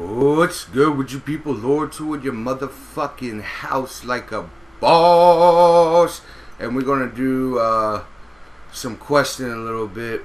What's good with you people? Lord to your motherfucking house like a boss. And we're gonna do uh, some questioning a little bit.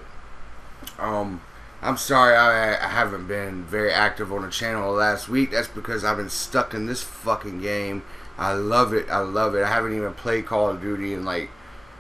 Um, I'm sorry I, I haven't been very active on the channel last week. That's because I've been stuck in this fucking game. I love it. I love it. I haven't even played Call of Duty in like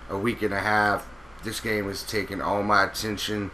a week and a half. This game has taken all my attention.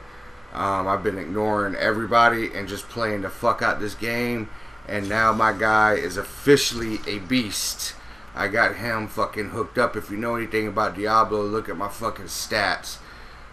Um, I've been ignoring everybody and just playing the fuck out this game. And now my guy is officially a beast. I got him fucking hooked up. If you know anything about Diablo, look at my fucking stats.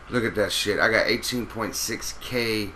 Look at that shit. I got 18.6k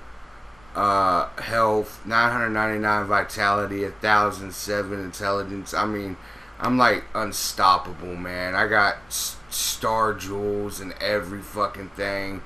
uh, health, 999 vitality, 1007 intelligence. I mean, I'm like unstoppable, man. I got star jewels and every fucking thing.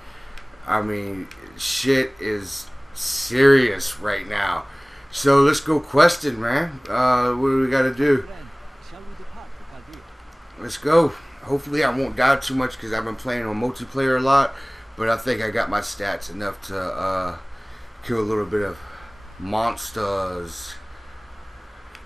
I mean, shit is serious right now. So let's go questing, man. Uh, what do we got to do? Let's go. Hopefully I won't die too much because I've been playing on multiplayer a lot. But I think I got my stats enough to uh, kill a little bit of monsters.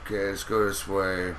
Okay, let's go this way.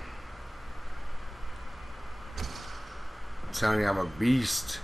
I'm telling you, I'm a beast.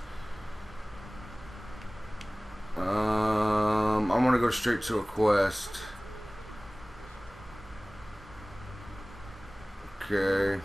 Um, I'm gonna go straight to a quest. Okay.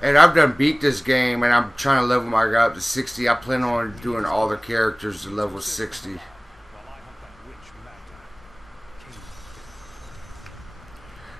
And I've done beat this game, and I'm trying to level my guy up to 60. I plan on doing all the characters to level 60.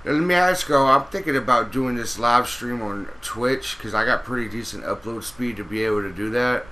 Let me ask you, I'm thinking about doing this live stream on Twitch because I got pretty decent upload speed to be able to do that.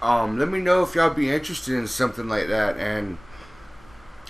Um, let me know if y'all be interested in something like that and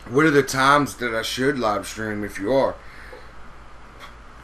what are the times that I should live stream if you are.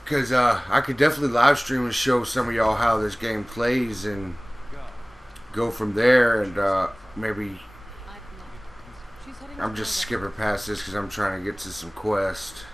Because uh, I could definitely live stream and show some of y'all how this game plays and go from there and uh, maybe I'm just skipping past this because I'm trying to get to some quest.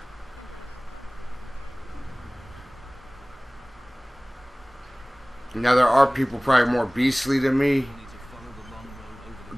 Now there are people probably more beastly than me,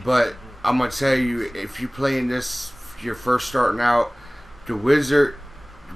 but I'm gonna tell you if you're playing this, you're first starting out, the wizard,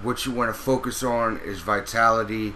what you want to focus on is vitality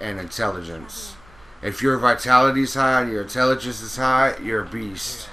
and intelligence. If your vitality is high and your intelligence is high, you're a beast.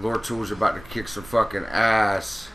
Lord Tools about to kick some fucking ass.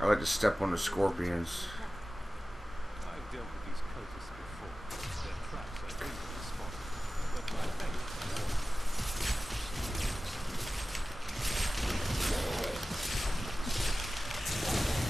I like to step on the scorpions.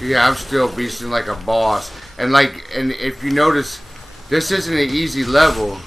Yeah, I'm still beasting like a boss. And like, and if you notice, this isn't an easy level.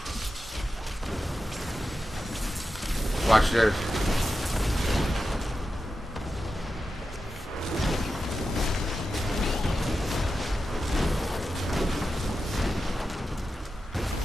Watch this.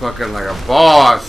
Fucking like a boss.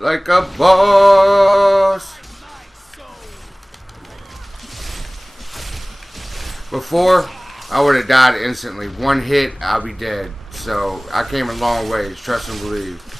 Like a boss. Before, I would have died instantly. One hit, I'll be dead. So, I came a long ways. Trust and believe.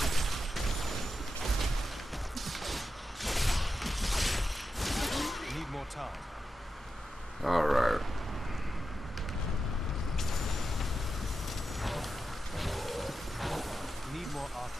Alright.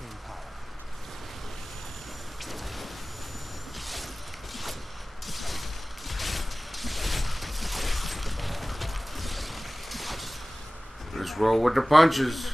Let's roll with the punches.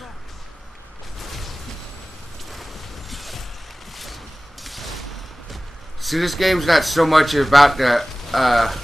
See, this game's not so much about the uh,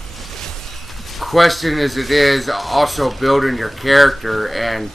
question as it is also building your character and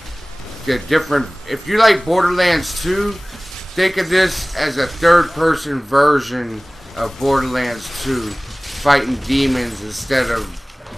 the different. If you like Borderlands 2, think of this as a third-person version of Borderlands 2, fighting demons instead of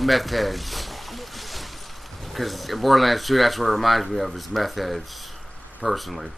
meth heads. Because Borderlands 2, that's what it reminds me of, is meth heads, personally.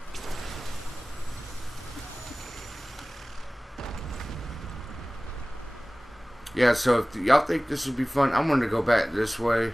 yeah, so if y'all think this would be fun, I'm going to go back this way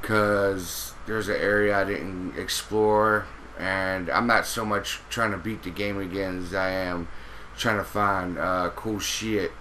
because there's an area I didn't explore, and I'm not so much trying to beat the game again as I am trying to find uh, cool shit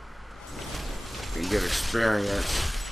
and get experience.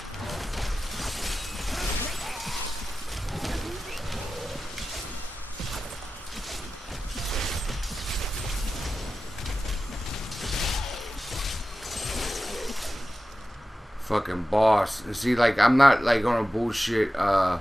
Fucking boss. And see, like, I'm not, like, on a bullshit, uh,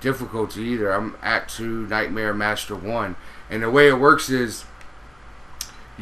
difficulty either. I'm at 2, Nightmare Master 1. And the way it works is,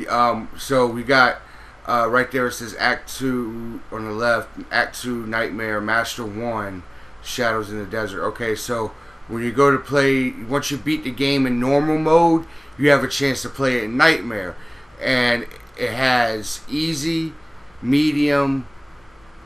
um, so we got, uh, right there it says Act 2 on the left, Act 2, Nightmare Master 1, Shadows in the Desert. Okay, so when you go to play, once you beat the game in normal mode, you have a chance to play it in Nightmare. And it has easy, medium,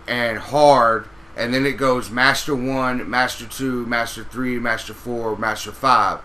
and hard, and then it goes Master 1, Master 2, Master 3, Master 4, Master 5.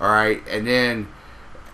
Alright, and then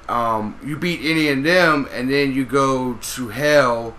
um, you beat any of them, and then you go to Hell,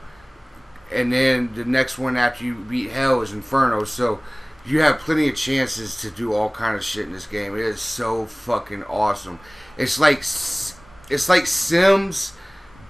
and then the next one after you beat Hell is Inferno. So you have plenty of chances to do all kind of shit in this game. It is so fucking awesome. It's like it's like Sims,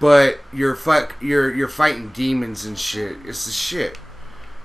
but you're fuck you're you're fighting demons and shit. It's the shit.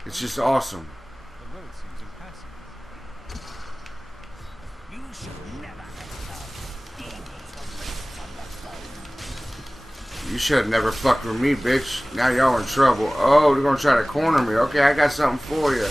It's just awesome. You should have never fucked with me, bitch. Now y'all in trouble. Oh, they're gonna try to corner me. Okay, I got something for you.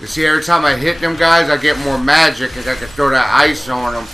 You see, every time I hit them guys, I get more magic because I can throw that ice on them.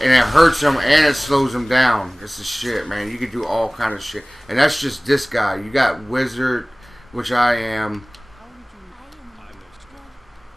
And it hurts them and it slows them down. This is shit, man. You can do all kind of shit. And that's just this guy. You got Wizard, which I am.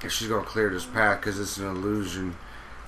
And she's going to clear this path because it's an illusion.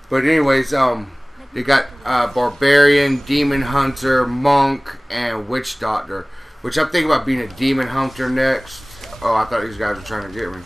But anyways, um, they got uh, Barbarian, Demon Hunter, Monk, and Witch Doctor. Which I'm thinking about being a Demon Hunter next. Oh, I thought these guys were trying to get me.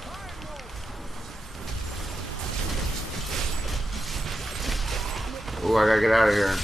Oh, I gotta get out of here.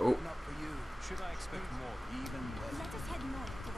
Oh.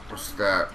What's that?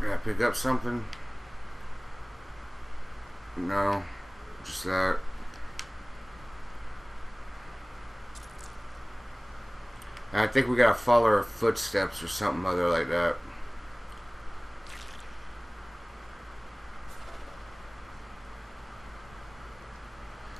Yeah, pick up something. No, just that. I think we gotta follow her footsteps or something other like that.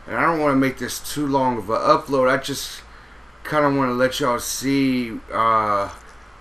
And I don't want to make this too long of an upload. I just kind of want to let y'all see uh,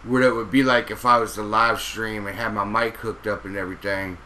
what it would be like if I was to live stream and have my mic hooked up and everything.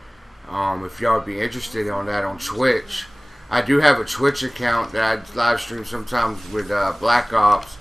Um, if y'all be interested on that on Twitch, I do have a Twitch account that I live stream sometimes with uh, Black Ops.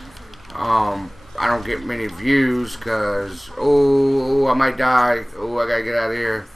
Um, I don't get many views because, oh, I might die. Oh, I gotta get out of here.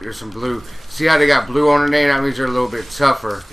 There's some blue. See how they got blue on their name? That means they're a little bit tougher.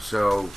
So,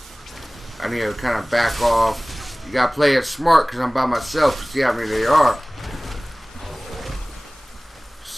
I need to kind of back off. You gotta play it smart because I'm by myself. See how many they are.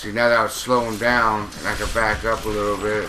See, now that I was slowing down, and I can back up a little bit.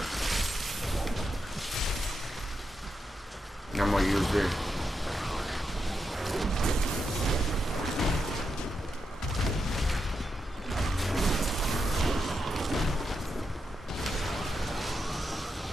And I'm going to use this.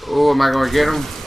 Oh, am I going to get him?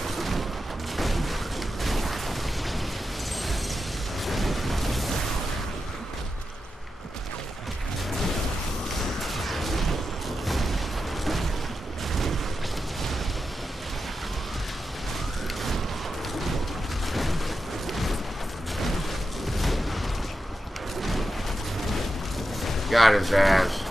Got his ass.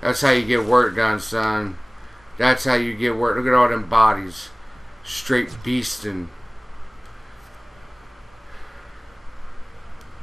That's how you get work done, son. That's how you get work. Look at all them bodies. Straight beasting.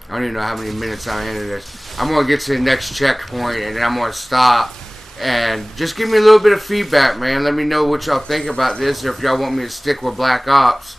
I don't even know how many minutes I'm into this. I'm gonna get to the next checkpoint and then I'm gonna stop and just give me a little bit of feedback, man. Let me know what y'all think about this, or if y'all want me to stick with Black Ops.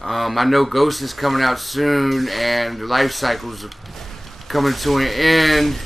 Um, I know Ghost is coming out soon, and life cycle's coming to an end.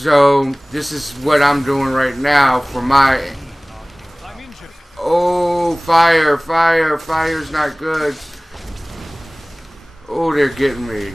So this is what I'm doing right now for my. Oh, fire, fire, fire's not good. Oh, they're getting me.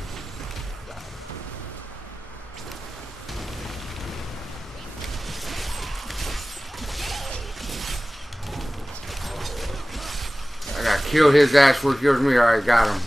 I got killed his ass he kills me. Alright, got him.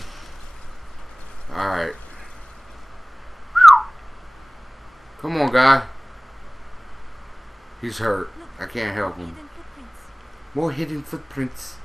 Alright. Come on, guy. He's hurt. I can't help him. More hidden footprints.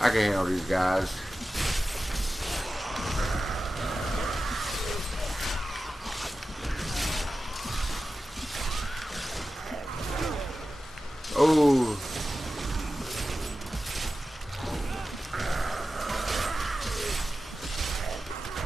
I can handle these guys. Oh.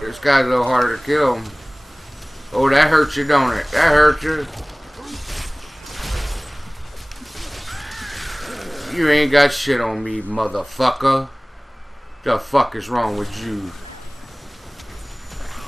This guy's a little harder to kill. Oh, that hurts you, don't it? That hurts you. You ain't got shit on me, motherfucker. The fuck is wrong with you?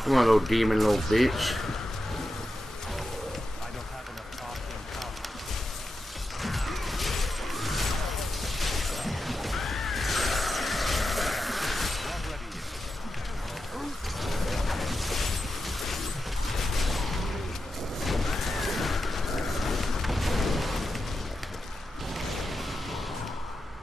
Come on, little demon, little bitch.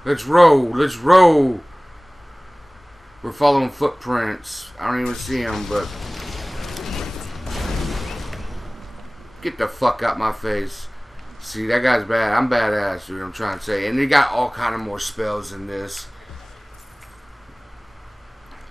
Let's roll. Let's roll. We're following footprints. I don't even see them, but... Get the fuck out my face. See, that guy's bad. I'm badass, dude. I'm trying to say. And they got all kind of more spells in this.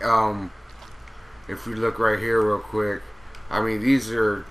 Um, if we look right here real quick. I mean, these are...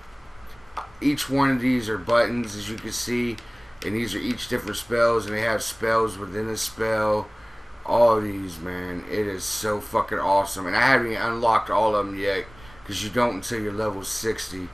Each one of these are buttons, as you can see and these are each different spells and they have spells within a spell. All these man. It is so fucking awesome. And I haven't unlocked all of them yet because you don't until you're level 60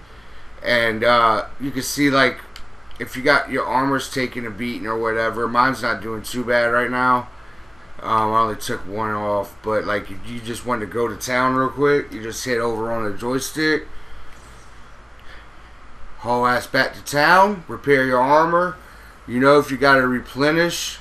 and uh, you can see like if you got your armor's taking a beating or whatever mine's not doing too bad right now. Um, I only took one off but like if you just wanted to go to town real quick you just hit over on the joystick. Haul ass back to town repair your armor you know if you got to replenish,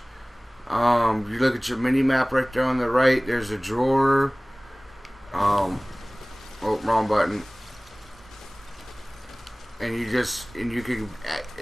um, you look at your mini map right there on the right. There's a drawer. Um, oh, wrong button. And you just and you can.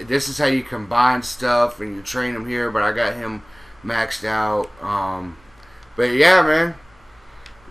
This is how you combine stuff and you train them here. But I got him maxed out. Um, but yeah, man.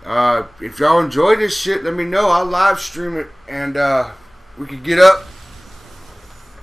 Uh, if y'all enjoy this shit, let me know. I'll live stream it and uh, we can get up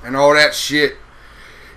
and all that shit.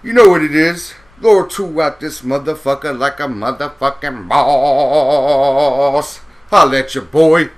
You know what it is. Lord Tool out this motherfucker like a motherfucking boss. I'll let your boy.